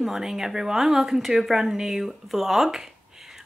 Good morning everyone, welcome to a brand new vlog.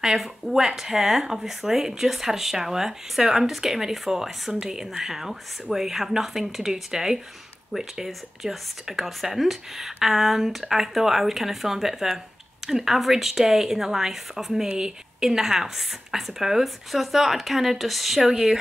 I have wet hair, obviously, just had a shower. So I'm just getting ready for a Sunday in the house. Where we have nothing to do today, which is just a godsend. And I thought I would kind of film a bit of a an average day in the life of me in the house, I suppose. So I thought I'd kind of just show you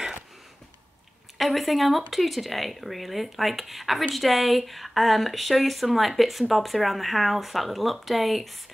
everything I'm up to today, really. Like, average day, um, show you some like bits and bobs around the house, like little updates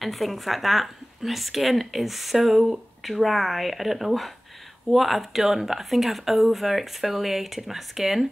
and things like that. My skin is so dry. I don't know what I've done, but I think I've over exfoliated my skin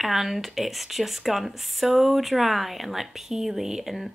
and it's just gone so dry and like peely and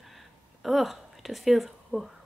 oh, it just feels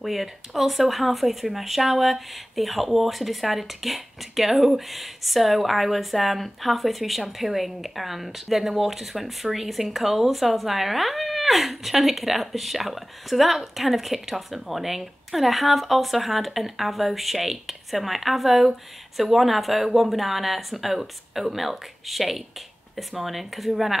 weird. Also halfway through my shower, the hot water decided to get to go. So I was um, halfway through shampooing and then the water just went freezing cold. So I was like, ah, trying to get out the shower. So that kind of kicked off the morning. And I have also had an Avo shake. So my Avo, so one Avo, one banana, some oats, oat milk shake this morning because we ran out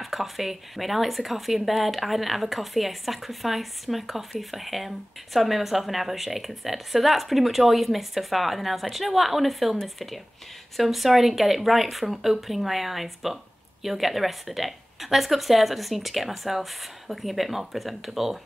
of coffee. I made Alex a coffee in bed. I didn't have a coffee. I sacrificed my coffee for him. So I made myself an Avo shake instead. So that's pretty much all you've missed so far. And then I was like, you know what? I want to film this video. So I'm sorry I didn't get it right from opening my eyes, but you'll get the rest of the day. Let's go upstairs. I just need to get myself looking a bit more presentable.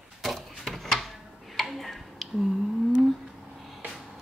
Mm.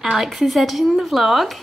Alex is editing the vlog.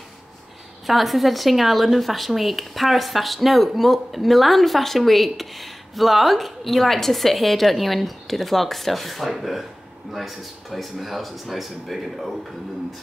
So Alex is editing our London Fashion Week, Paris Fashion, no, Mil Milan Fashion Week vlog. You like to sit here, don't you, and do the vlog stuff? It's like the nicest place in the house. It's nice and big and open and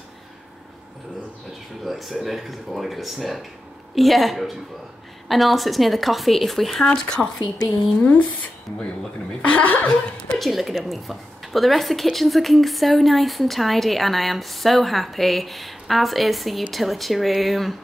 I don't know. I just really like sitting here because if I want to get a snack, yeah. go too far. And also it's near the coffee. If we had coffee beans. What are you looking at me for? what are you looking at me for? But the rest of the kitchen's looking so nice and tidy and I am so happy, as is the utility room.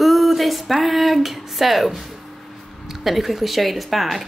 Ooh, this bag. So, let me quickly show you this bag.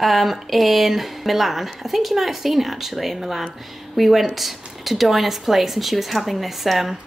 Um, in Milan, I think you might have seen it actually in Milan. We went to Doina's place and she was having this um,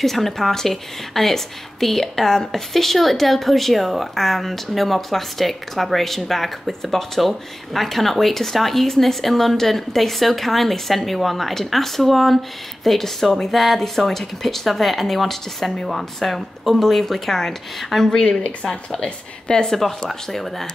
she was having a party and it's the um, official Del Poggio and No More Plastic collaboration bag with the bottle. I cannot wait to start using this in London. They so kindly sent me one like I didn't ask for one. They just saw me there, they saw me taking pictures of it and they wanted to send me one. So unbelievably kind. I'm really, really excited about this. There's the bottle actually over there.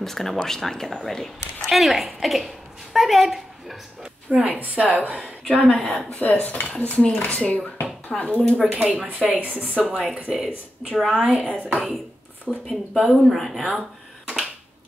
I'm just gonna wash that and get that ready. Anyway, okay, bye babe. Yes, Right, so dry my hair first. I just need to like lubricate my face in some way because it is dry as a flipping bone right now.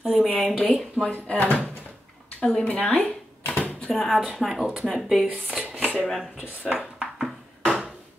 Illumi AMD, my um, Illumini. I'm just gonna add my Ultimate Boost serum just for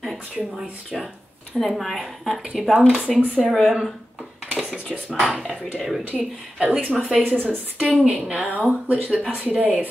extra moisture. And then my Active Balancing Serum. This is just my everyday routine. At least my face isn't stinging now. Literally the past few days,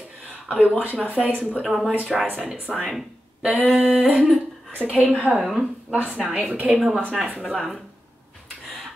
I've been washing my face and putting on my moisturiser and it's like, burn. Because I came home last night, we came home last night from Milan,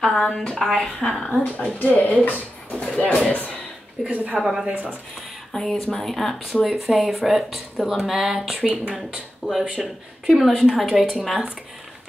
and I had, I did, there it is, because of how bad my face was, I use my absolute favourite, the La Mer Treatment Lotion, Treatment Lotion Hydrating Mask.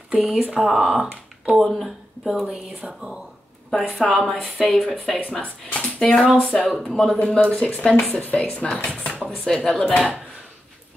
These are unbelievable. By far my favourite face mask. They are also one of the most expensive face masks, obviously they're La Mer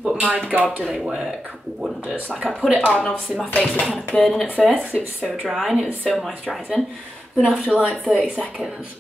but my god do they work wonders. Like I put it on obviously my face was kind of burning at first because it was so dry and it was so moisturising. But after like 30 seconds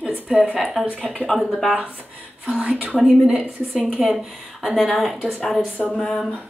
it was perfect. I just kept it on in the bath for like 20 minutes to sink in. And then I just added some um,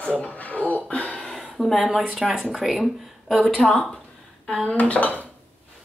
some oh, La Mer moisturising cream over top and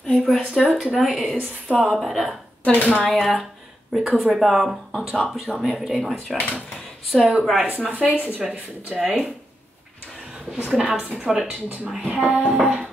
hey presto today it is far better. That is my uh, recovery balm on top, which is on my everyday moisturiser. So, right, so my face is ready for the day. I'm just going to add some product into my hair.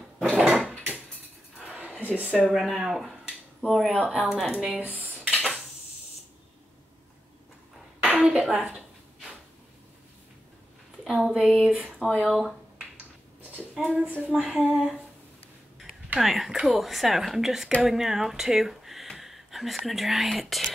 This is so run out. L'Oreal Elnet Mousse. Tiny bit left. The Elvive oil. Just the ends of my hair. Right, cool. So I'm just going now to I'm just gonna dry it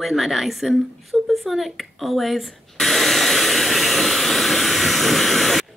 with my Dyson Supersonic, always.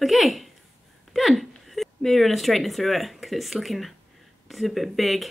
Okay, done. Maybe run a straightener through it because it's looking just a bit big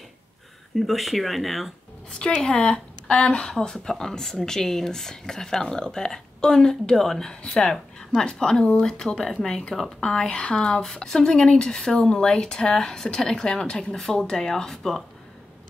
and bushy right now. Straight hair. Um, also put on some jeans because I felt a little bit undone. So I might just put on a little bit of makeup. I have something I need to film later. So technically I'm not taking the full day off, but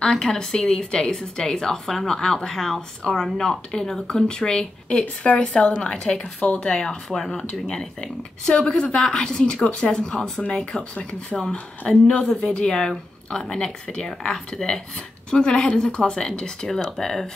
I kind of see these days as days off when I'm not out the house or I'm not in another country. It's very seldom that I take a full day off where I'm not doing anything. So because of that, I just need to go upstairs and put on some makeup so I can film another video, like my next video after this. So I'm gonna head into the closet and just do a little bit of,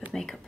of makeup.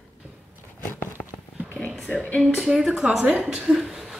Okay, so into the closet.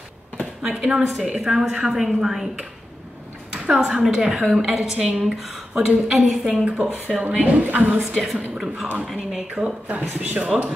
like in honesty, if I was having like if I was having a day at home editing or doing anything but filming, I most definitely wouldn't put on any makeup, that's for sure.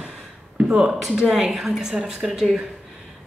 But today, like I said, I've just got to do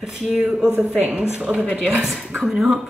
a few other things for other videos coming up,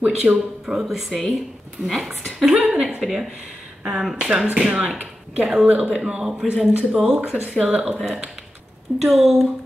which you'll probably see next, the next video. Um, so I'm just gonna like get a little bit more presentable because I feel a little bit dull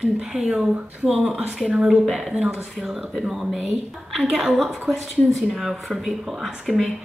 and pale to warm up my skin a little bit and then I'll just feel a little bit more me. I get a lot of questions, you know, from people asking me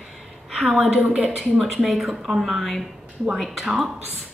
how I don't get too much makeup on my white tops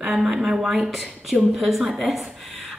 and like my white jumpers like this.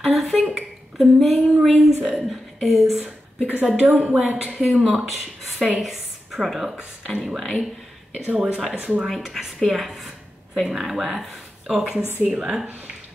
And I think the main reason is because I don't wear too much face products anyway. It's always like this light SPF thing that I wear or concealer.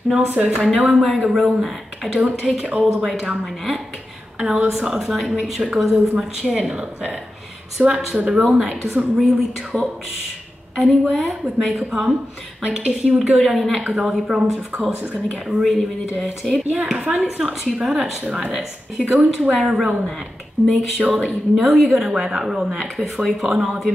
And also if I know I'm wearing a roll neck, I don't take it all the way down my neck and I'll sort of like make sure it goes over my chin a little bit. So actually the roll neck doesn't really touch anywhere with makeup on. Like if you would go down your neck with all of your bronzer, of course it's gonna get really, really dirty. Yeah, I find it's not too bad actually like this. If you're going to wear a roll neck, make sure that you know you're gonna wear that roll neck before you put on all of your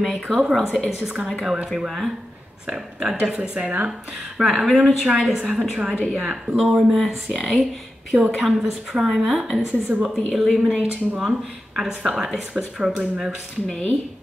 makeup or else it is just gonna go everywhere. So I'd definitely say that. Right, I'm really gonna try this, I haven't tried it yet. Laura Mercier Pure Canvas Primer, and this is the, what, the illuminating one. I just felt like this was probably most me.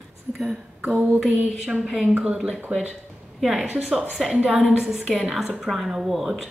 It's like a goldy champagne coloured liquid. Yeah, it's just sort of setting down into the skin as a primer would,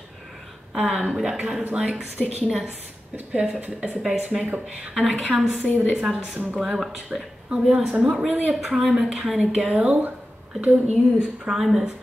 um, with that kind of like stickiness. It's perfect for, as a base makeup, and I can see that it's added some glow actually. I'll be honest, I'm not really a primer kind of girl. I don't use primers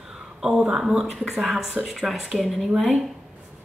all that much because I have such dry skin anyway.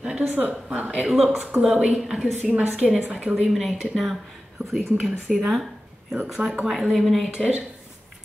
That does look, well, it looks glowy. I can see my skin is like illuminated now. Hopefully you can kind of see that. It looks like quite illuminated.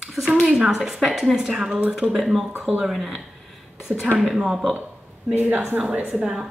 For some reason I was expecting this to have a little bit more colour in it. Just a tiny bit more, but maybe that's not what it's about.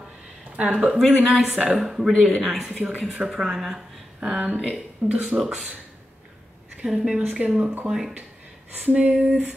Um, but really nice though, really, really nice if you're looking for a primer. Um, it just looks, it's kind of made my skin look quite smooth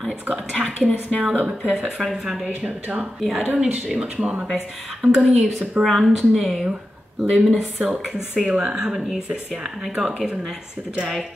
and it's got a tackiness now that would be perfect for adding foundation at the top. Yeah, I don't need to do much more on my base. I'm gonna use a brand new Luminous Silk Concealer. I haven't used this yet and I got given this the other day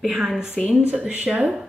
behind the scenes at the show,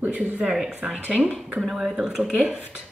which was very exciting, coming away with a little gift.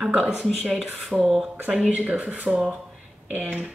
I've got this in shade four, because I usually go for four in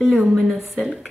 Luminous Silk.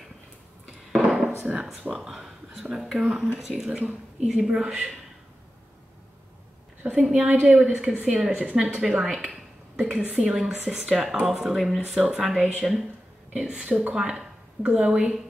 So that's what that's what I've got. I'm going to use a little easy brush. So I think the idea with this concealer is it's meant to be like the concealing sister of the Luminous Silk Foundation. It's still quite glowy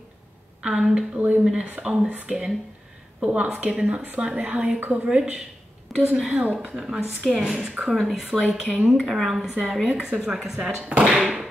and luminous on the skin, but whilst giving that slightly higher coverage. It doesn't help that my skin is currently flaking around this area because of, like I said,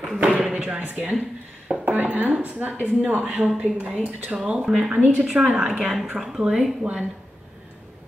really, really dry skin right now. So that is not helping me at all. I mean, I need to try that again properly when,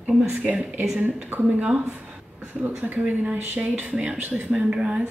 when my skin isn't coming off. Because it looks like a really nice shade for me actually for my under eyes.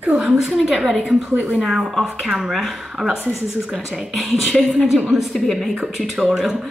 Cool, I'm just gonna get ready completely now off camera or else this is just gonna take ages and I didn't want this to be a makeup tutorial.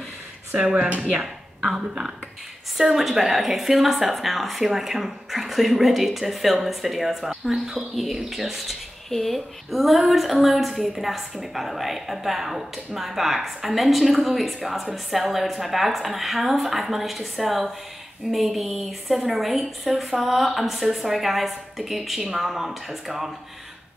So um, yeah, I'll be back. So much better. Okay, feeling myself now. I feel like I'm properly ready to film this video as well. I might put you just here. Loads and loads of you have been asking me, by the way, about my bags. I mentioned a couple of weeks ago I was going to sell loads of my bags, and I have. I've managed to sell maybe seven or eight so far. I'm so sorry, guys. The Gucci Marmont has gone,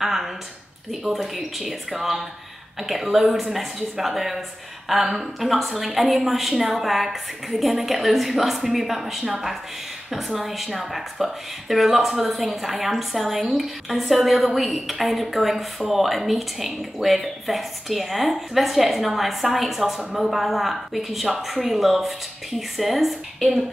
and the other Gucci has gone. I get loads of messages about those. Um, I'm not selling any of my Chanel bags, because again, I get loads of people asking me about my Chanel bags not selling any Chanel bags, but there are lots of other things that I am selling. And so the other week, I ended up going for a meeting with Vestiaire. So Vestiaire is an online site, it's also a mobile app. We can shop pre-loved pieces. In the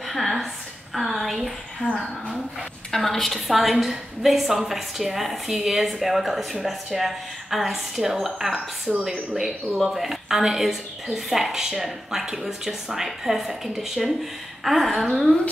past, I have, I managed to find this on Vestiaire a few years ago. I got this from Vestiaire and I still absolutely love it. And it is perfection, like it was just like perfect condition. And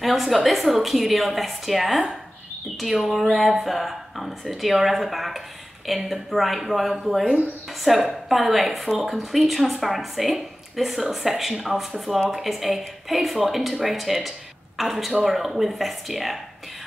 I also got this little cutie on Vestiaire, the Diorever, honestly, oh, the Diorever bag in the bright royal blue. So, by the way, for complete transparency, this little section of the vlog is a paid for integrated advertorial with Vestiaire.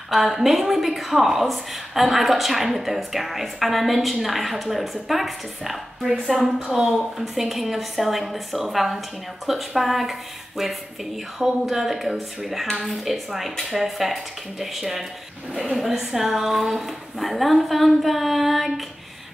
Uh, mainly because um, I got chatting with those guys and I mentioned that I had loads of bags to sell. For example, I'm thinking of selling this little Valentino clutch bag with the holder that goes through the hand. It's like perfect condition. I think I'm gonna sell my Lanvin bag.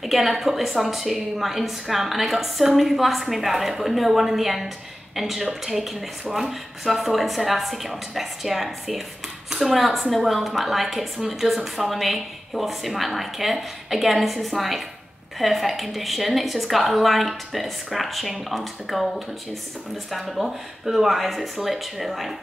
Again, I put this onto my Instagram and I got so many people asking me about it, but no one in the end ended up taking this one. So I thought instead I'll stick it onto Vestiaire and see if someone else in the world might like it, someone that doesn't follow me, who obviously might like it. Again, this is like perfect condition. It's just got a light bit of scratching onto the gold, which is understandable. But otherwise, it's literally like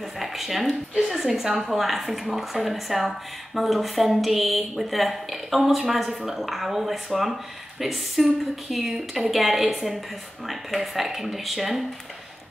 perfection. Just as an example, like, I think I'm also going to sell my little Fendi with the, it almost reminds me of a little owl, this one. But it's super cute, and again, it's in perf like perfect condition.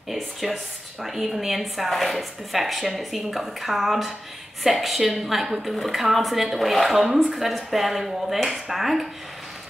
It's just, like even the inside is perfection. It's even got the card section, like with the little cards in it, the way it comes, because I just barely wore this bag.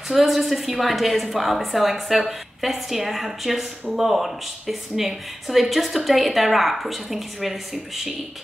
So those are just a few ideas of what I'll be selling. So Vestiaire have just launched this new, so they've just updated their app, which I think is really super chic.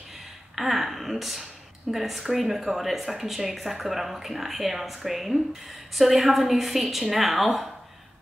And I'm gonna screen record it so I can show you exactly what I'm looking at here on screen. So they have a new feature now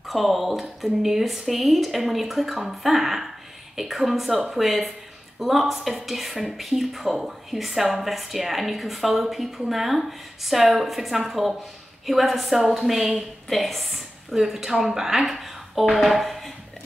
called the news feed. And when you click on that, it comes up with lots of different people who sell on Vestiaire and you can follow people now. So for example, whoever sold me this Louis Vuitton bag or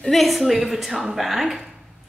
this Louis Vuitton bag,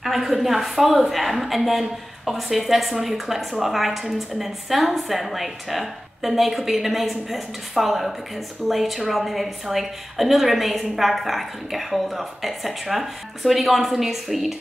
I could now follow them and then obviously if there's someone who collects a lot of items and then sells them later, then they could be an amazing person to follow because later on they may be selling another amazing bag that I couldn't get hold of, etc. So when you go onto the newsfeed,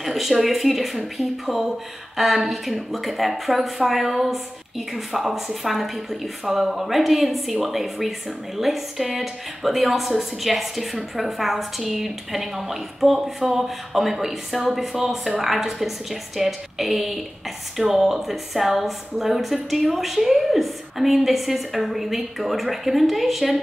It'll show you a few different people. Um, you can look at their profiles. You can obviously find the people that you follow already and see what they've recently listed. But they also suggest different profiles to you depending on what you've bought before or maybe what you've sold before. So I've just been suggested a, a store that sells loads of Dior shoes. I mean, this is a really good recommendation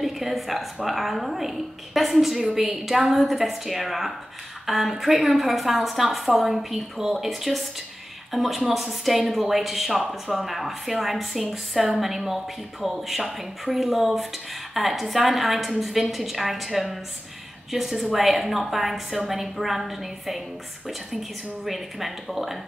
because that's what I like. Best thing to do would be download the Vestiaire app um, create your own profile, start following people. It's just a much more sustainable way to shop as well now. I feel I'm seeing so many more people shopping pre-loved, uh, design items, vintage items, just as a way of not buying so many brand new things, which I think is really commendable and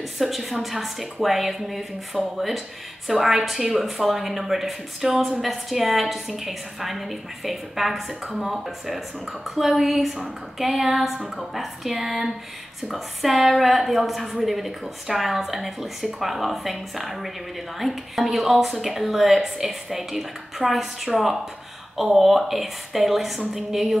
such a fantastic way of moving forward. So I too am following a number of different stores on Vestiaire, just in case I find any of my favourite bags that come up. So someone called Chloe, someone called Gaia, someone called Bastien, someone called Sarah. They all just have really, really cool styles and they've listed quite a lot of things that I really, really like. And you'll also get alerts if they do like a price drop or if they list something new you'll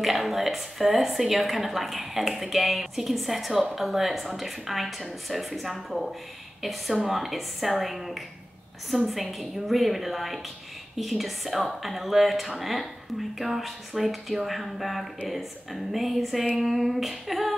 get alerts first so you're kind of like ahead of the game. So you can set up alerts on different items. So for example if someone is selling something that you really really like you can just set up an alert on it. Oh my gosh this Lady Dior handbag is amazing.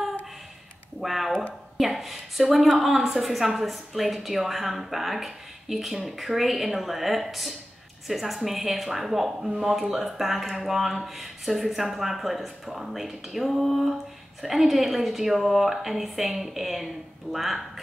Wow. Yeah so when you're on so for example this Lady Dior handbag you can create an alert so it's asking me here for like what model of bag I want. So for example, I'd probably just put on Lady Dior. So any date Lady Dior, anything in black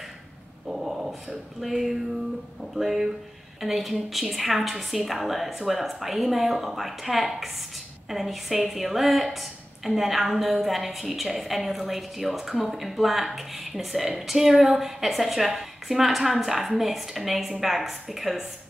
or also blue or blue. And then you can choose how to receive that alert. So whether that's by email or by text. And then you save the alert and then I'll know then in future if any other Lady Dior's come up in black, in a certain material, etc. Because the amount of times that I've missed amazing bags because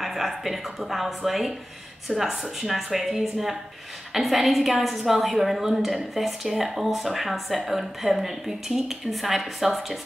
I've, I've been a couple of hours late. So that's such a nice way of using it. And for any of you guys as well who are in London, Vestiaire also has their own permanent boutique inside of Selfridges,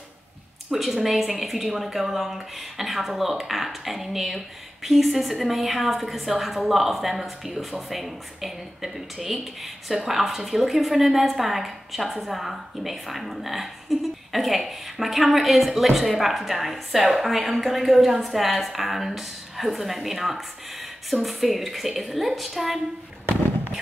which is amazing if you do want to go along and have a look at any new pieces that they may have because they'll have a lot of their most beautiful things in the boutique. So quite often if you're looking for an Hermes bag, chances are you may find one there. Okay, my camera is literally about to die, so I am gonna go downstairs and hopefully make me and Alex some food because it is lunchtime.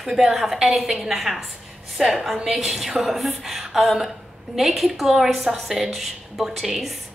We barely have anything in the house, so I'm making yours um, naked glory sausage butties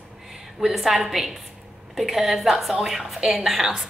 with a side of beans because that's all we have in the house.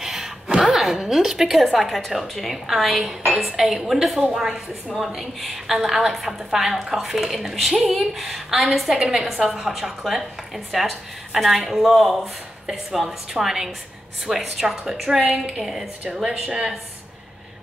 And because, like I told you, I was a wonderful wife this morning and let Alex have the final coffee in the machine, I'm instead going to make myself a hot chocolate instead. And I love this one, this Twinings Swiss chocolate drink. It is delicious.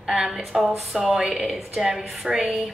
Um, it's all soy, it is dairy free.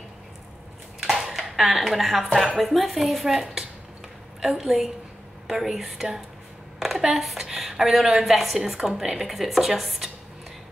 And I'm going to have that with my favourite Oatly barista the best. I really want to invest in this company because it's just,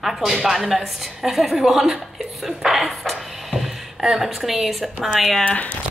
I probably buy the most of everyone. It's the best. Um, I'm just going to use my, uh,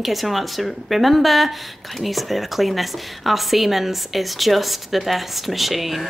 in case anyone wants to remember, God, it needs a bit of a clean this. Our Siemens is just the best machine.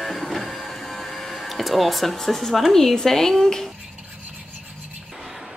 It's awesome. So this is what I'm using.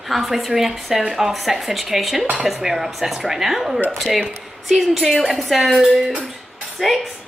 Halfway through an episode of Sex Education, because we are obsessed right now. We're up to season two, episode six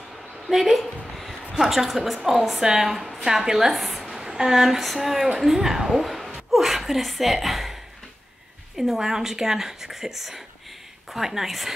maybe. Hot chocolate was also fabulous. Um, so now, whew, I'm gonna sit in the lounge again because it's quite nice.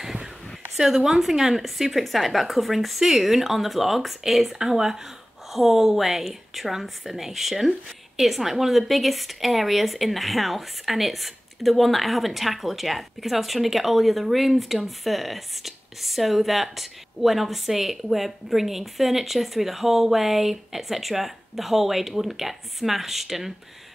So the one thing I'm super excited about covering soon on the vlogs is our hallway transformation. It's like one of the biggest areas in the house and it's the one that I haven't tackled yet because I was trying to get all the other rooms done first so that when obviously we're bringing furniture through the hallway, etc., the hallway wouldn't get smashed and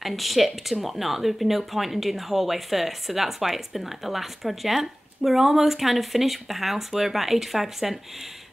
and chipped and whatnot. There would be no point in doing the hallway first, so that's why it's been like the last project. We're almost kind of finished with the house. We're about 85%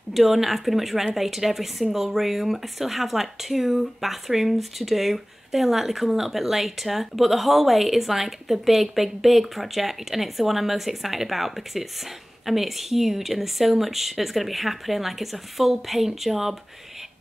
done. I've pretty much renovated every single room. I still have like two bathrooms to do. They'll likely come a little bit later. But the hallway is like the big, big, big project and it's the one I'm most excited about because it's I mean, it's huge and there's so much that's going to be happening. Like, it's a full paint job,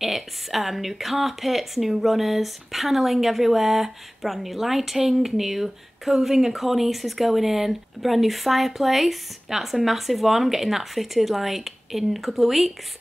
it's um, new carpets, new runners, panelling everywhere, brand new lighting, new coving and cornices going in, a brand new fireplace. That's a massive one. I'm getting that fitted like in a couple of weeks.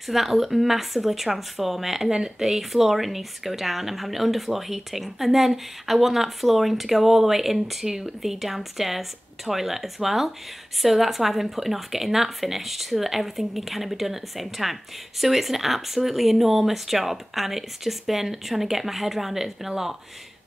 So that'll massively transform it. And then the flooring needs to go down. I'm having underfloor heating. And then I want that flooring to go all the way into the downstairs toilet as well. So that's why I've been putting off getting that finished so that everything can kind of be done at the same time. So it's an absolutely enormous job and it's just been trying to get my head around it has been a lot.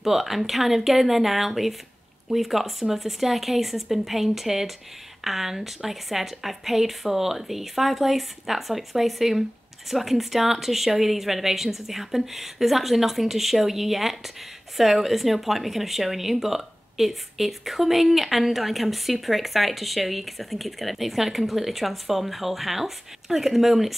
But I'm kind of getting there now. We've we've got some of the staircase has been painted and like I said, I've paid for the fireplace. That's on its way soon so I can start to show you these renovations as they happen. There's actually nothing to show you yet, so there's no point me kind of showing you, but it's it's coming and like I'm super excited to show you because I think it's gonna it's gonna completely transform the whole house. Like at the moment it's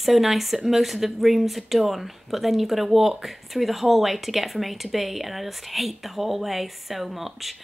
so nice that most of the rooms are done but then you've got to walk through the hallway to get from A to B and I just hate the hallway so much.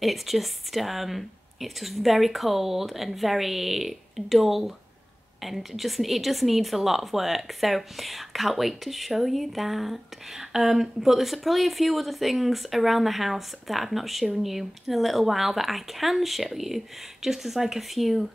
It's just um it's just very cold and very dull and just it just needs a lot of work. So I can't wait to show you that. Um, but there's probably a few other things around the house that I've not shown you in a little while that I can show you just as like a few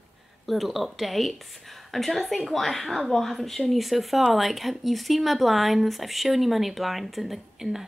little updates. I'm trying to think what I have or haven't shown you so far. Like have, you've seen my blinds I've shown you my new blinds in the in the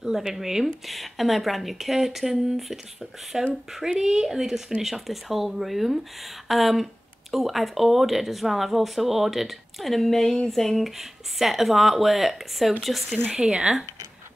living room and my brand new curtains they just look so pretty and they just finish off this whole room um, Oh, I've ordered as well. I've also ordered an amazing set of artwork. So just in here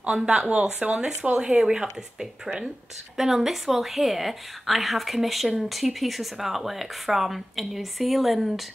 on that wall. So on this wall here we have this big print. Then on this wall here I have commissioned two pieces of artwork from a New Zealand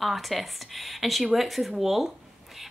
artist and she works with wool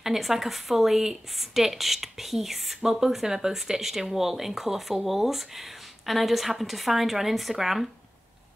and it's like a fully stitched piece. Well both of them are both stitched in wool in colourful wools and I just happened to find her on Instagram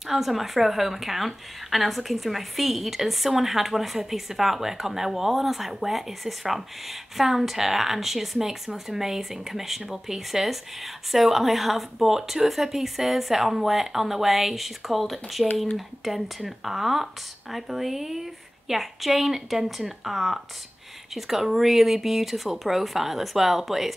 I was on my Frow Home account and I was looking through my feed and someone had one of her pieces of artwork on their wall and I was like, where is this from? Found her and she just makes the most amazing commissionable pieces. So I have bought two of her pieces, they're on, way, on the way. She's called Jane Denton Art, I believe. Yeah, Jane Denton Art. She's got a really beautiful profile as well, but it's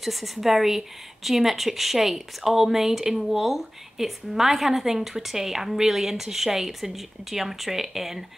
just this very geometric shapes, all made in wool. It's my kind of thing to a T. I'm really into shapes and ge geometry in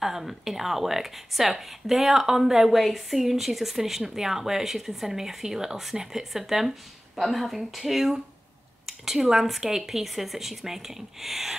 um, in artwork. So they are on their way soon. She's just finishing up the artwork. She's been sending me a few little snippets of them. But I'm having two two landscape pieces that she's making.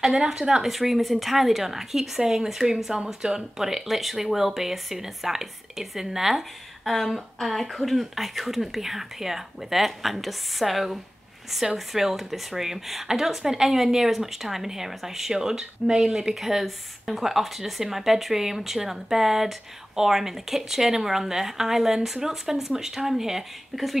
And then after that, this room is entirely done. I keep saying this room is almost done, but it literally will be as soon as that is, is in there. Um, and I couldn't, I couldn't be happier with it. I'm just so so thrilled with this room. I don't spend anywhere near as much time in here as I should, mainly because I'm quite often just in my bedroom, chilling on the bed, or I'm in the kitchen and we're on the island, so we don't spend as much time in here because we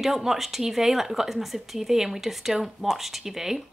don't watch TV, like we've got this massive TV and we just don't watch TV.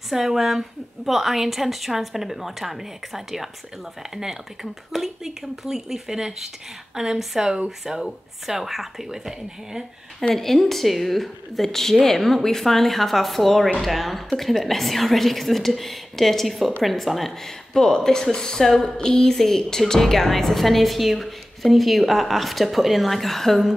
So, um, but I intend to try and spend a bit more time in here because I do absolutely love it. And then it'll be completely, completely finished. And I'm so, so, so happy with it in here. And then into the gym, we finally have our flooring down. It's looking a bit messy already because of the dirty footprints on it. But this was so easy to do, guys. If any of you, if any of you are after putting in like a home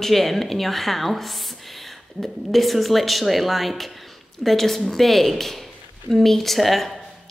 gym in your house, this was literally like, they're just big meter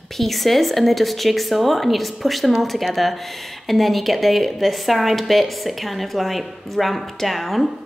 pieces and they're just jigsaw and you just push them all together and then you get the, the side bits that kind of like ramp down.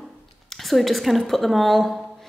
So we've just kind of put them all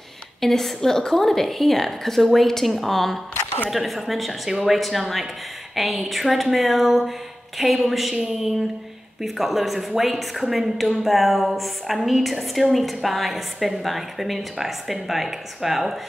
in this little corner bit here because we're waiting on, yeah, I don't know if I've mentioned actually, we're waiting on like a treadmill, cable machine, We've got loads of weights coming, dumbbells. I need to, I still need to buy a spin bike. I've been meaning to buy a spin bike as well.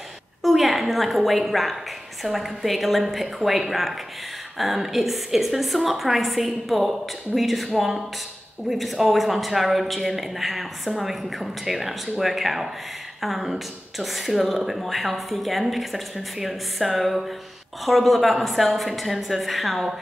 Oh yeah, and then like a weight rack, so like a big Olympic weight rack. Um, it's it's been somewhat pricey, but we just want we've just always wanted our own gym in the house, somewhere we can come to and actually work out and just feel a little bit more healthy again because I've just been feeling so horrible about myself in terms of how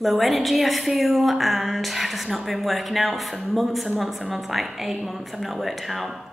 low energy I feel and I've just not been working out for months and months and months, like eight months I've not worked out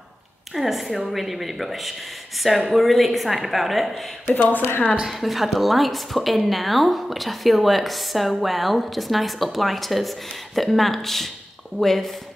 and I feel really, really rubbish. So we're really excited about it. We've also had, we've had the lights put in now, which I feel works so well. Just nice uplighters that match with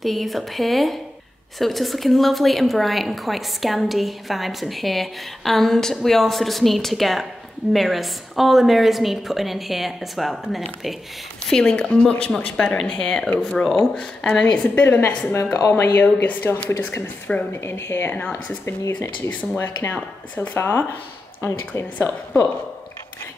these up here. So it's just looking lovely and bright and quite Scandi vibes in here. And we also just need to get mirrors. All the mirrors need putting in here as well, and then it'll be feeling much, much better in here overall. Um, I mean, it's a bit of a mess at the moment. I've got all my yoga stuff. We're just kind of thrown it in here, and Alex has been using it to do some working out so far. I need to clean this up, but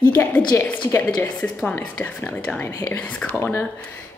you get the gist. You get the gist. This plant is definitely dying here in this corner.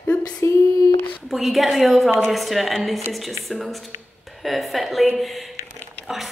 Oopsie. But you get the overall gist of it, and this is just the most perfectly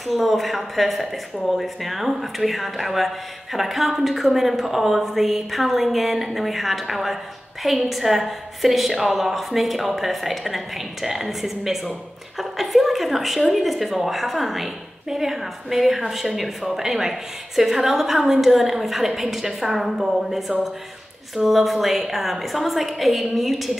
just love how perfect this wall is now. After we had our had our carpenter come in and put all of the panelling in, and then we had our painter finish it all off, make it all perfect, and then paint it. And this is Mizzle. Have, I feel like I've not shown you this before, have I? Maybe I have. Maybe I have shown you before. But anyway, so we've had all the panelling done, and we've had it painted in Farrow Ball Mizzle. It's lovely. Um, it's almost like a muted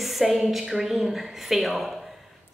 sage green feel,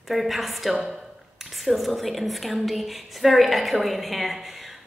very pastel just feels lovely and Scandi. It's very echoey in here.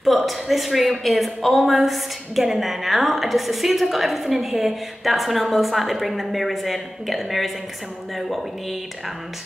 But this room is almost getting there now. I just, as soon as I've got everything in here, that's when I'll most likely bring the mirrors in and get the mirrors in because then we'll know what we need and,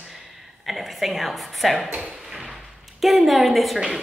and everything else. So, get in there in this room.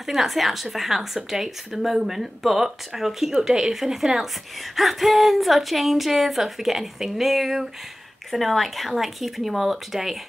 I think that's it actually for house updates for the moment, but I will keep you updated if anything else happens or changes or if we get anything new, because I know I like, I like keeping you all up to date.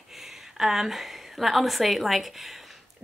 Um, like honestly, like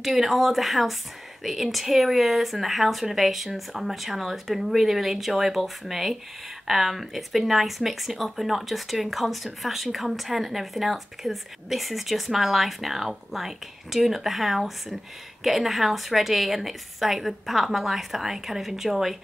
doing all of the house, the interiors and the house renovations on my channel has been really, really enjoyable for me. Um, it's been nice mixing it up and not just doing constant fashion content and everything else because this is just my life now, like doing up the house and getting the house ready and it's like the part of my life that I kind of enjoy.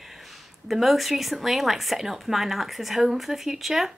The most recently, like setting up my Alex's home for the future.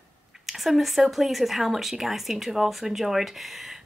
So I'm just so pleased with how much you guys seem to have also enjoyed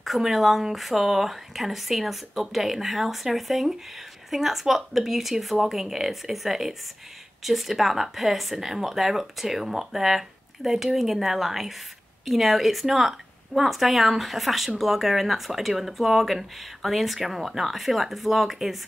coming along for kind of seeing us updating the house and everything. I think that's what the beauty of vlogging is, is that it's just about that person and what they're up to and what they're they're doing in their life. You know, it's not whilst I am a fashion blogger and that's what I do on the vlog and on the Instagram and whatnot, I feel like the vlog is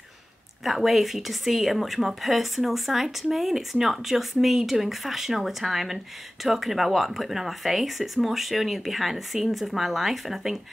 that way for you to see a much more personal side to me and it's not just me doing fashion all the time and talking about what I'm putting on my face, it's more showing you behind the scenes of my life and I think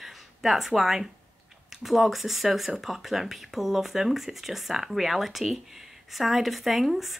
that's why vlogs are so, so popular and people love them because it's just that reality side of things.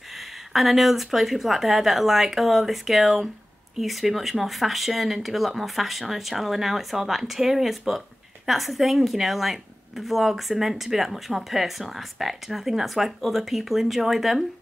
And I know there's probably people out there that are like, oh, this girl used to be much more fashion and do a lot more fashion on a channel and now it's all about interiors but that's the thing you know like the vlogs are meant to be that much more personal aspect and I think that's why other people enjoy them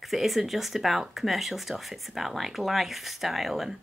because it isn't just about commercial stuff it's about like lifestyle and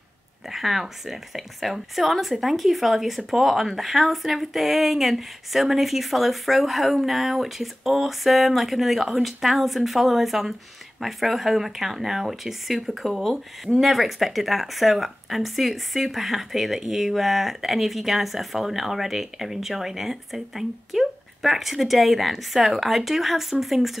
the house and everything. So, so honestly, thank you for all of your support on the house and everything. And so many of you follow Frow Home now, which is awesome. Like I've nearly got 100,000 followers on my Frow Home account now, which is super cool. Never expected that. So I'm su super happy that you, uh, that any of you guys that are following it already are enjoying it. So thank you back to the day then. So I do have some things to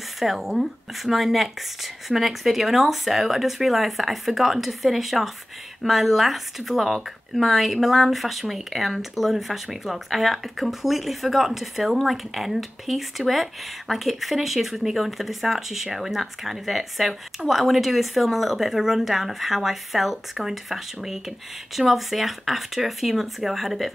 film for my next for my next video and also I just realised that I've forgotten to finish off my last vlog my Milan Fashion Week and London Fashion Week vlogs, I have completely forgotten to film like an end piece to it. Like it finishes with me going to the Versace show and that's kind of it. So what I want to do is film a little bit of a rundown of how I felt going to Fashion Week. And you know, obviously after a few months ago I had a bit of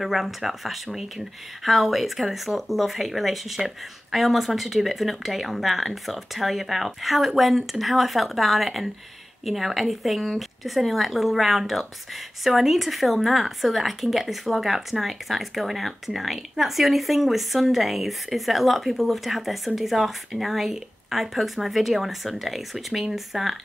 a rant about Fashion Week and how it's kind of this love-hate relationship. I almost want to do a bit of an update on that and sort of tell you about how it went and how I felt about it and you know, anything, just any like little roundups. So I need to film that so that I can get this vlog out tonight because that is going out tonight. That's the only thing with Sundays is that a lot of people love to have their Sundays off and I, I post my video on a Sundays, which means that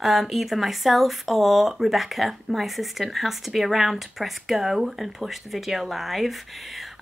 um, either myself or Rebecca, my assistant, has to be around to press go and push the video live.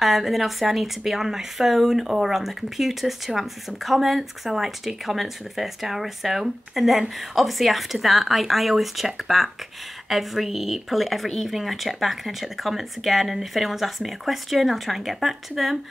Um, and then obviously I need to be on my phone or on the computers to answer some comments because I like to do comments for the first hour or so. And then obviously after that I, I always check back every, probably every evening I check back and I check the comments again and if anyone's asked me a question I'll try and get back to them.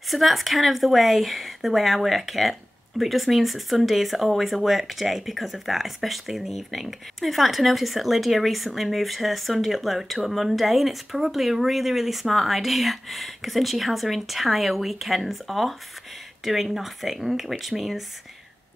So that's kind of the way, the way I work it but it just means that Sundays are always a work day because of that, especially in the evening. In fact, I noticed that Lydia recently moved her Sunday upload to a Monday, and it's probably a really, really smart idea because then she has her entire weekends off doing nothing, which means,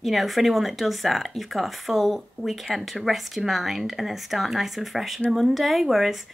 you know, for anyone that does that, you've got a full weekend to rest your mind and then start nice and fresh on a Monday, whereas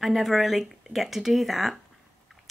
I never really get to do that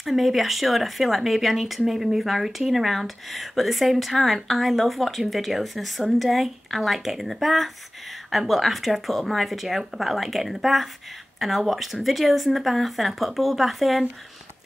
and maybe I should, I feel like maybe I need to maybe move my routine around. But at the same time, I love watching videos on a Sunday. I like getting in the bath. Um, well, after I've put up my video about like getting in the bath, and I'll watch some videos in the bath, and I put a bubble bath in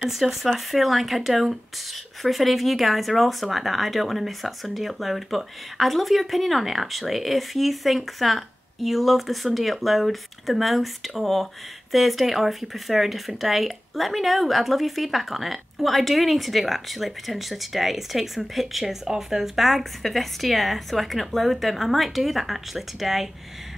and stuff. So I feel like I don't, for if any of you guys are also like that, I don't want to miss that Sunday upload. But I'd love your opinion on it actually. If you think that you love the Sunday uploads the most or Thursday or if you prefer a different day, let me know. I'd love your feedback on it. What I do need to do actually potentially today is take some pictures of those bags for Vestiaire so I can upload them. I might do that actually today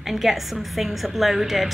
and get some things uploaded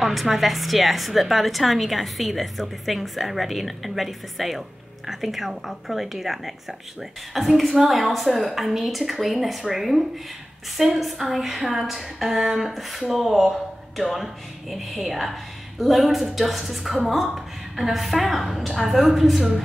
onto my Vestiaire so that by the time you guys see this there'll be things that are ready and, ready for sale. I think I'll, I'll probably do that next actually. I think as well I also, I need to clean this room since I had um, the floor done in here, loads of dust has come up and I've found, I've opened some,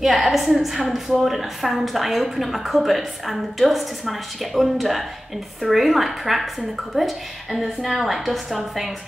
yeah, ever since having the floor done, I found that I open up my cupboards and the dust has managed to get under and through like cracks in the cupboard and there's now like dust on things.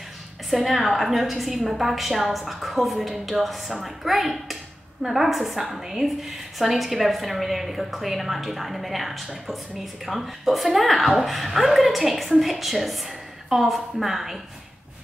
So now I've noticed even my bag shelves are covered in dust. So I'm like, great, my bags are sat on these, so I need to give everything a really, really good clean. I might do that in a minute actually, put some music on. But for now, I'm gonna take some pictures of my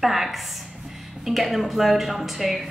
bags and get them uploaded onto,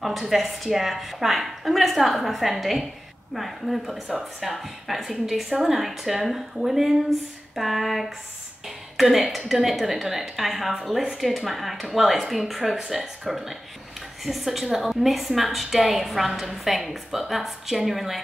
onto Vestiaire. Right, I'm gonna start with my Fendi. Right, I'm gonna put this up for sale. Right, so you can do sell an item, women's bags, done it, done it, done it, done it. I have listed my item, well it's being processed currently. This is such a little mismatched day of random things, but that's genuinely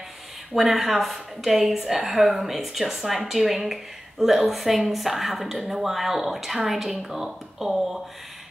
when I have days at home, it's just like doing little things that I haven't done in a while, or tidying up, or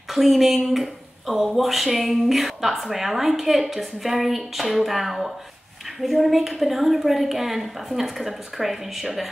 cleaning, or washing. That's the way I like it, just very chilled out. I really want to make a banana bread again, but I think that's because I'm just craving sugar.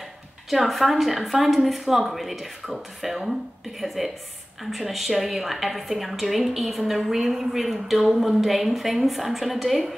Do you know, I'm finding it, I'm finding this vlog really difficult to film because it's I'm trying to show you like everything I'm doing, even the really, really dull, mundane things that I'm trying to do.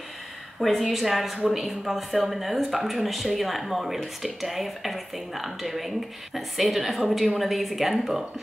Whereas usually I just wouldn't even bother filming those, but I'm trying to show you like a more realistic day of everything that I'm doing. Let's see, I don't know if I'll be doing one of these again, but...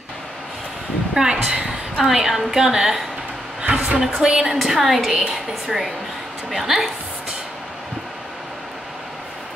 Right, I am gonna, I just wanna clean and tidy this room, to be honest.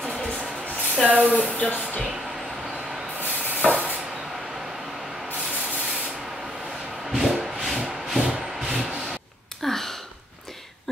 It is so dusty.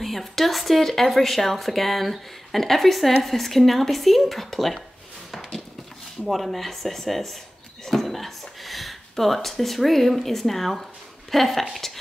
I have dusted every shelf again and every surface can now be seen properly. What a mess this is. This is a mess. But this room is now perfect.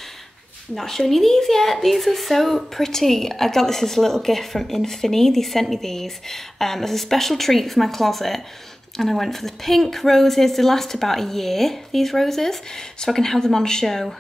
Not showing you these yet. These are so pretty. I got this as a little gift from Infini. They sent me these um, as a special treat for my closet. And I went for the pink roses. They last about a year, these roses. So I can have them on show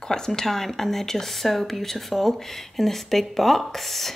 quite some time. And they're just so beautiful in this big box.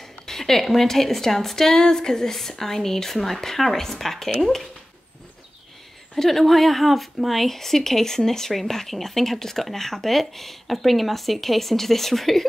Anyway, I'm going to take this downstairs because this I need for my Paris packing. I don't know why I have my suitcase in this room packing. I think I've just got in a habit of bringing my suitcase into this room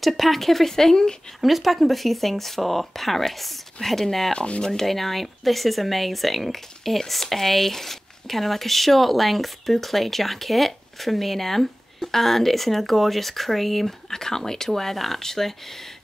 to pack everything. I'm just packing up a few things for Paris. We're heading there on Monday night. This is amazing. It's a kind of like a short length boucle jacket from M&M and it's in a gorgeous cream. I can't wait to wear that actually.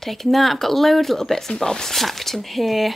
Taking that, I've got loads of little bits and bobs packed in here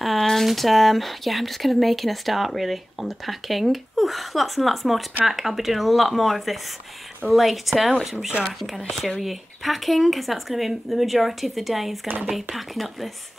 and um, yeah I'm just kind of making a start really on the packing. Ooh, lots and lots more to pack. I'll be doing a lot more of this later which I'm sure I can kind of show you. Packing because that's going to be the majority of the day is going to be packing up this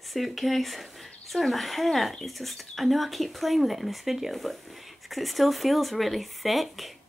suitcase. Sorry my hair is just I know I keep playing with it in this video but it's because it still feels really thick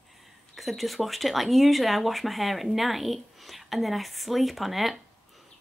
because I've just washed it. Like usually I wash my hair at night and then I sleep on it.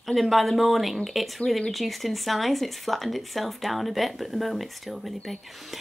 And then by the morning it's really reduced in size and it's flattened itself down a bit but at the moment it's still really big.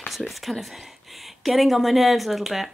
So it's kind of getting on my nerves a little bit.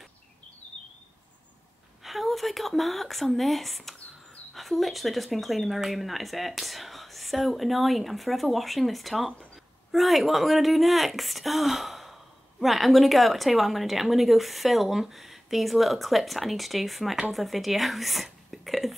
How have I got marks on this? I've literally just been cleaning my room and that is it. So annoying. I'm forever washing this top. Right what am I gonna do next? Oh right I'm gonna go I'll tell you what I'm gonna do. I'm gonna go film these little clips that I need to do for my other videos because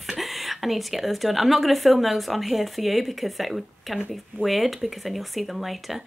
I need to get those done. I'm not going to film those on here for you because that would kind of be weird because then you'll see them later.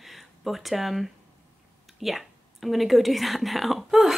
But um, yeah, I'm going to go do that now.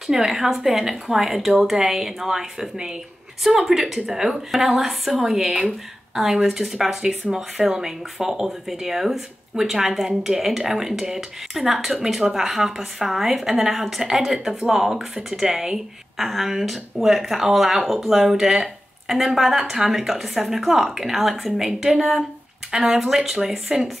Do you know, it has been quite a dull day in the life of me. Somewhat productive though. When I last saw you, I was just about to do some more filming for other videos which I then did, I went and did, and that took me till about half past five, and then I had to edit the vlog for today and work that all out, upload it, and then by that time it got to seven o'clock and Alex had made dinner. And I've literally, since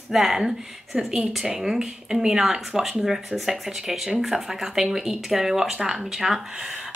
then, since eating, and me and Alex watched another episode of Sex Education, because that's like our thing, we eat together, we watch that and we chat.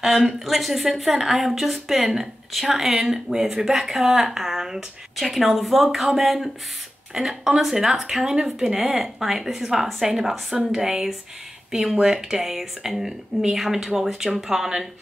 Um, literally since then, I have just been chatting with Rebecca and checking all the vlog comments. And honestly, that's kind of been it. Like, this is what I was saying about Sundays being work days and me having to always jump on and,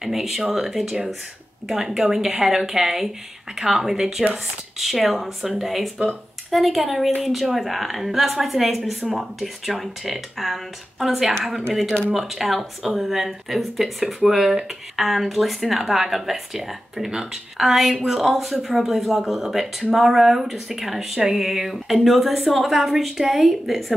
and make sure that the videos going ahead okay. I can't really just chill on Sundays, but then again, I really enjoy that and that's why today's been somewhat disjointed and honestly I haven't really done much else other than those bits of work and listing that bag on Vestiaire, pretty much. I will also probably vlog a little bit tomorrow just to kind of show you another sort of average day. It's a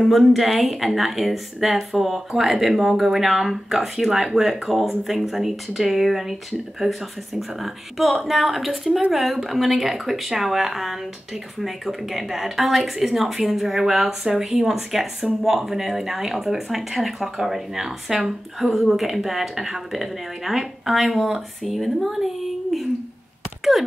Monday and that is therefore quite a bit more going on. Got a few like work calls and things I need to do. I need to the post office, things like that. But now I'm just in my robe. I'm gonna get a quick shower and take off my makeup and get in bed bed. Alex is not feeling very well, so he wants to get somewhat of an early night, although it's like 10 o'clock already now. So hopefully we'll get in bed and have a bit of an early night. I will see you in the morning. Good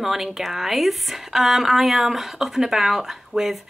morning, guys. Um, I am up and about with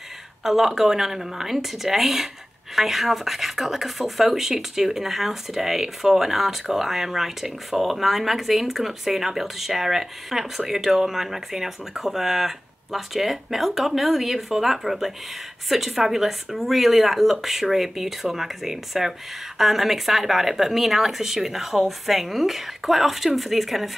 a lot going on in my mind today. I have I've got like a full photo shoot to do in the house today for an article I am writing for Mind magazine. It's coming up soon, I'll be able to share it. I absolutely adore Mind magazine. I was on the cover last year. Oh god no, the year before that probably. Such a fabulous, really that luxury, beautiful magazine. So um, I'm excited about it. But me and Alex are shooting the whole thing. Quite often for these kind of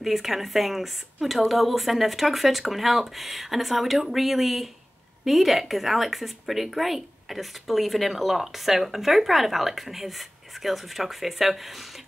these kind of things, we're told, oh, we'll send a photographer to come and help. And it's like, we don't really need it because Alex is pretty great. I just believe in him a lot. So I'm very proud of Alex and his skills with photography. So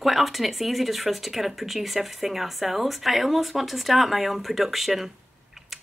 quite often it's easy just for us to kind of produce everything ourselves. I almost want to start my own production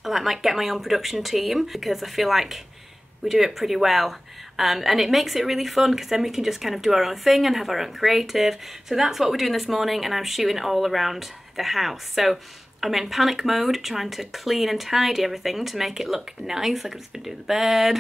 I like might get my own production team because I feel like we do it pretty well. Um, and it makes it really fun because then we can just kind of do our own thing and have our own creative. So that's what we're doing this morning and I'm shooting all around the house. So I'm in panic mode trying to clean and tidy everything to make it look nice like I've just been doing the bed.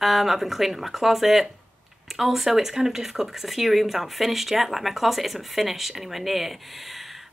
Um, I've been cleaning up my closet. Also it's kind of difficult because a few rooms aren't finished yet. Like my closet isn't finished anywhere near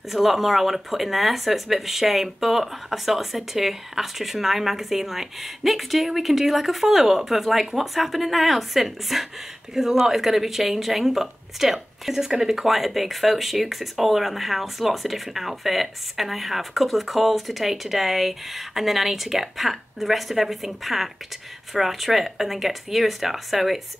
there's a lot more I want to put in there, so it's a bit of a shame. But I've sort of said to Astrid from my magazine, like, next year we can do like a follow up of like what's happened in the house since, because a lot is going to be changing, but still. It's just going to be quite a big photo shoot because it's all around the house, lots of different outfits, and I have a couple of calls to take today, and then I need to get the rest of everything packed for our trip, and then get to the Eurostar. So it's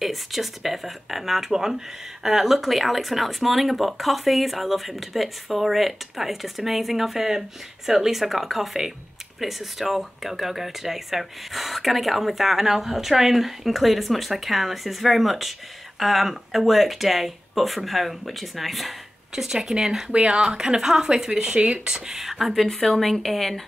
it's just a bit of a, a mad one. Uh, luckily, Alex went out this morning and bought coffees. I love him to bits for it. That is just amazing of him. So at least I've got a coffee but it's just all go go go today so gonna get on with that and I'll, I'll try and include as much as I can this is very much um, a work day but from home, which is nice. Just checking in. We are kind of halfway through the shoot. I've been filming in,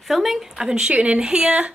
filming? I've been shooting in here,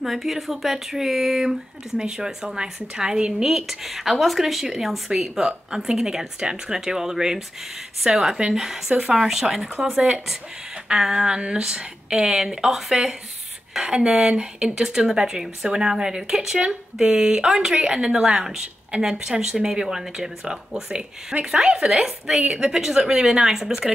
my beautiful bedroom. I just made sure it's all nice and tidy and neat. I was gonna shoot in the ensuite, but I'm thinking against it. I'm just gonna do all the rooms. So I've been, so far, shot in the closet and in the office and then in, just done the bedroom. So we're now gonna do the kitchen, the orangery, and then the lounge and then potentially maybe one in the gym as well. We'll see. I'm excited for this. The, the pictures look really, really nice. I'm just going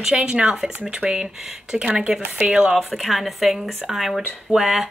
to change in outfits in between to kind of give a feel of the kind of things I would wear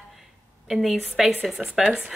in these spaces, I suppose.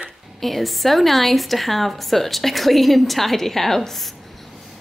It is so nice to have such a clean and tidy house.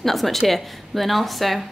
Not so much here, but then also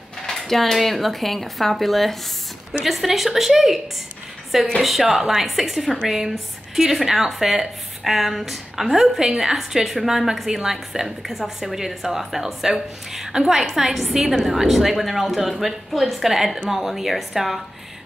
dining room looking fabulous. We've just finished up the shoot. So we just shot like six different rooms, a few different outfits, and I'm hoping that Astrid from My Magazine likes them because obviously we're doing this all ourselves. So I'm quite excited to see them though actually when they're all done. We're probably just going to edit them all on the Eurostar.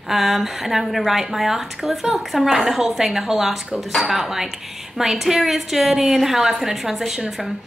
Um, and I'm going to write my article as well because I'm writing the whole thing, the whole article just about like my interiors journey and how I've kind of transitioned from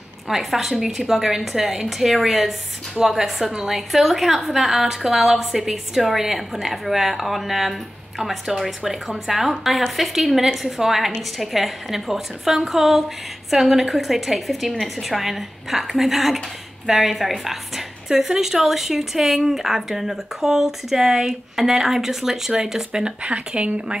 like fashion beauty blogger into interiors blogger suddenly. So look out for that article. I'll obviously be storing it and putting it everywhere on um, on my stories when it comes out. I have 15 minutes before I need to take a, an important phone call, so I'm gonna quickly take 15 minutes to try and pack my bag very, very fast. So we finished all the shooting, I've done another call today, and then I've just literally just been packing my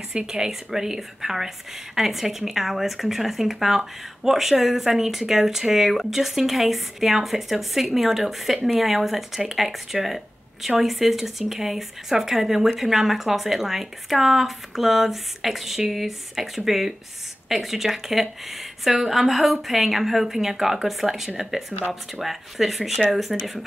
suitcase ready for Paris, and it's taken me hours. Because I'm trying to think about what shows I need to go to, just in case the outfits don't suit me or don't fit me, I always like to take extra choices just in case. So I've kind of been whipping around my closet like scarf, gloves, extra shoes, extra boots, extra jacket. So I'm hoping, I'm hoping I've got a good selection of bits and bobs to wear for the different shows and the different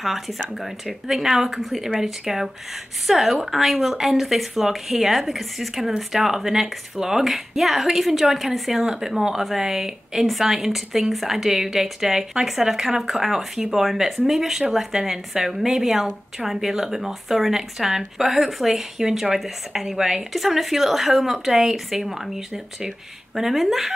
parties that I'm going to. I think now we're completely ready to go. So I will end this vlog here because this is kind of the start of the next vlog. Yeah, I hope you've enjoyed kind of seeing a little bit more of a insight into things that I do day to day. Like I said, I've kind of cut out a few boring bits and maybe I should have left them in. So maybe I'll try and be a little bit more thorough next time. But hopefully you enjoyed this anyway. Just having a few little home updates, seeing what I'm usually up to when I'm in the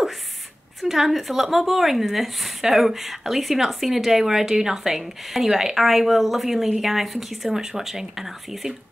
house. Sometimes it's a lot more boring than this, so at least you've not seen a day where I do nothing. Anyway, I will love you and leave you guys. Thank you so much for watching, and I'll see you soon.